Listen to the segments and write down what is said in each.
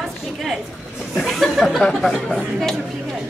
pretty good. you guys are pretty good.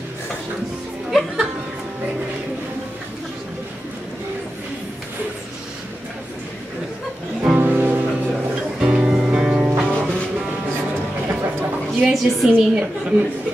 you guys just see me hit,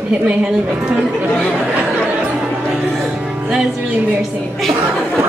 hit my head on the microphone? that is really embarrassing.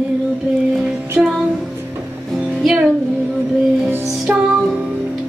little bit drunk, you're a little bit stoned.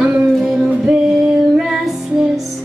I'm a little bit restless,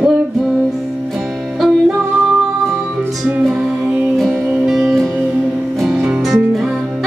we're both alone tonight. Tonight,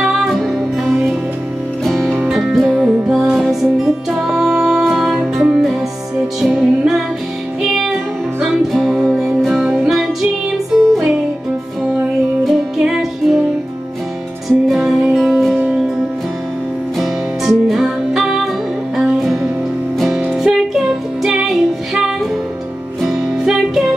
a blue buzz in the dark, a message in my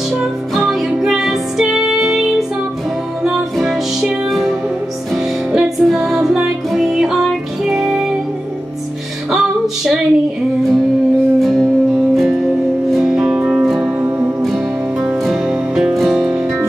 Wash all your grass stains, I'll pull off my shoes. Let's love like we are kids, all shiny and new.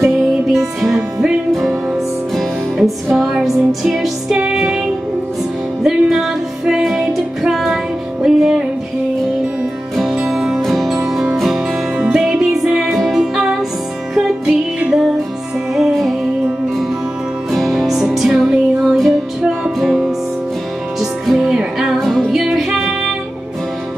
Babies have wrinkles and scars and tear stains.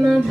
Forget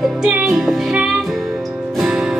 the day you've had,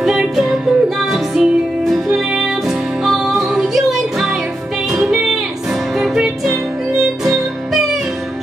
forget the loves you've. Oh, you and I are famous for pretending to be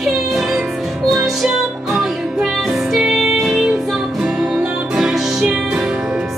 kids. Wash up all your grass stains, pull my shoes.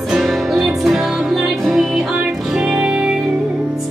Let's love like we are kids,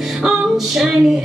shiny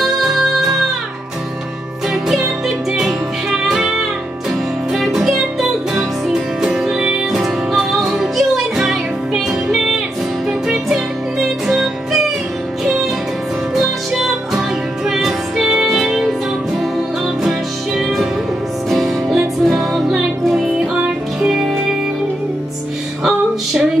all shiny and